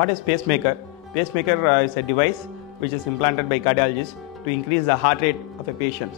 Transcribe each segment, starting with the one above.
what is pacemaker? Pacemaker uh, is a device which is implanted by cardiologists to increase the heart rate of a patient.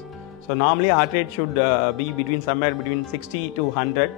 So normally heart rate should uh, be between somewhere between 60 to 100.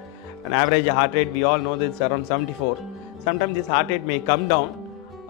An average heart rate we all know that it's around 74. Sometimes this heart rate may come down.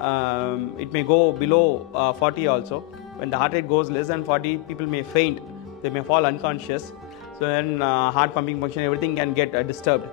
Um, it may go below uh, 40 also. When the heart rate goes less than 40, people may faint. They may fall unconscious. So then uh, heart pumping function, everything can get uh, disturbed.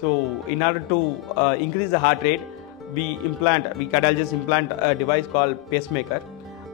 So in order to uh, increase the heart rate, we implant, we cardiologists implant a device called pacemaker,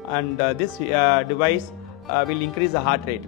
and uh, this uh, device uh, will increase the heart rate.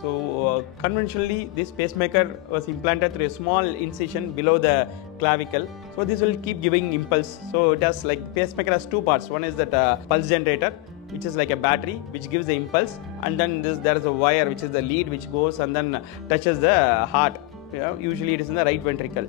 So uh, conventionally, this pacemaker was implanted through a small incision below the clavicle. So this will keep giving impulse. So it has like pacemaker has two parts. One is that uh, pulse generator, which is like a battery which gives the impulse, and then this, there is a wire which is the lead which goes and then touches the heart. Usually it is in the right ventricle.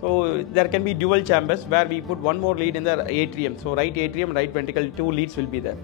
So there can be dual chambers where we put one more lead in the atrium. So right atrium, right ventricle, two leads will be there.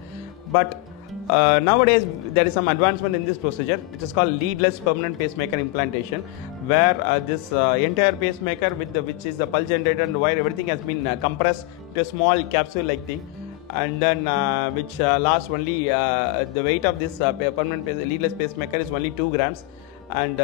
But uh, nowadays there is some advancement in this procedure which is called leadless permanent pacemaker implantation where uh, this uh, entire pacemaker with the which is the pulse generator and wire everything has been uh, compressed to a small capsule like thing and then uh, which uh, lasts only the weight of this permanent pace, leadless pacemaker is only 2 grams and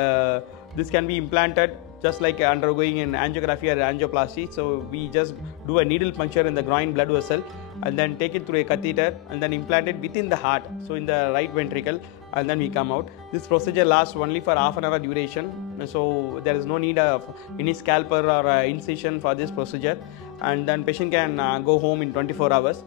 this can be implanted just like undergoing an angiography or angioplasty. So we just do a needle puncture in the groin blood vessel and then take it through a catheter and then implant it within the heart so in the right ventricle and then we come out. This procedure lasts only for half an hour duration. So there is no need of any scalpel or uh, incision for this procedure. And then patient can uh, go home in 24 hours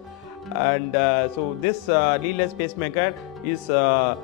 and uh, so this uh, leadless pacemaker is uh,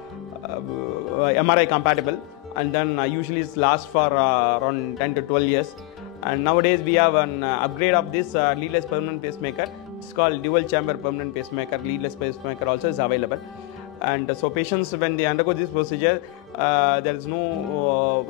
MRI compatible. And then usually it lasts for around 10 to 12 years. And nowadays we have an upgrade of this leadless permanent pacemaker. It's called dual chamber permanent pacemaker. Leadless pacemaker also is available. And so patients when they undergo this procedure there is no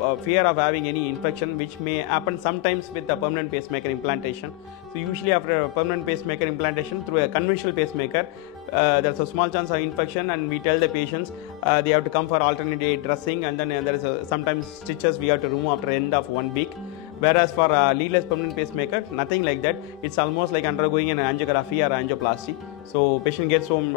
uh, uh, fear of having any infection which may happen sometimes with a permanent pacemaker implantation. So usually after a permanent pacemaker implantation through a conventional pacemaker uh, there's a small chance of infection and we tell the patients uh, they have to come for alternate day dressing and then uh, there is a, sometimes stitches we have to remove after end of one week. Whereas for a leadless permanent pacemaker nothing like that. It's almost like undergoing an angiography or angioplasty. So patient gets home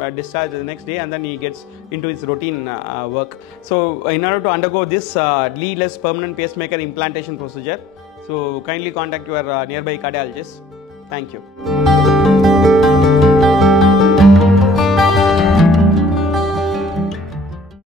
uh, discharged the next day and then he gets into his routine uh, work. So in order to undergo this uh, leadless permanent pacemaker implantation procedure. So kindly contact your uh, nearby cardiologist. Thank you